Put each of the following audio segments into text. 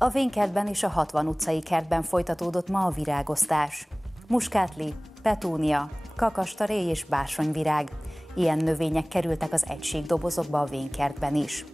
A Vénkertben és a 60 utcai kertben folytatódott ma a virágoztás. Muskátli, petúnia, kakastaré és bársonyvirág. Ilyen növények kerültek az egységdobozokba a Vénkertben is.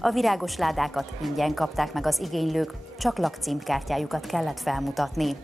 A virágos ládákat ingyen kapták meg az igénylők, csak lakcímkártyájukat kellett felmutatni.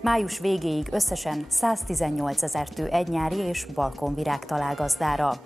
Május végéig összesen 118 ezer tő egynyári és balkonvirág talál gazdára.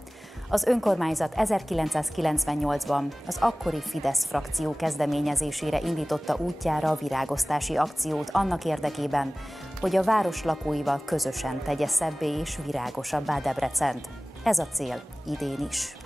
Az önkormányzat 1998-ban az akkori Fidesz frakció kezdeményezésére indította útjára a virágoztási akciót annak érdekében, hogy a város lakóival közösen tegye szebbé és virágosabbá Debrecent. Ez a cél idén is.